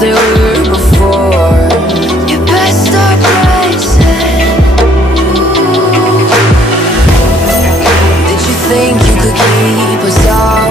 were before. Best Did you think you could keep us out?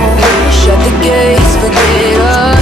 Shut the gates, forget us.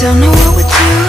don't know what would do.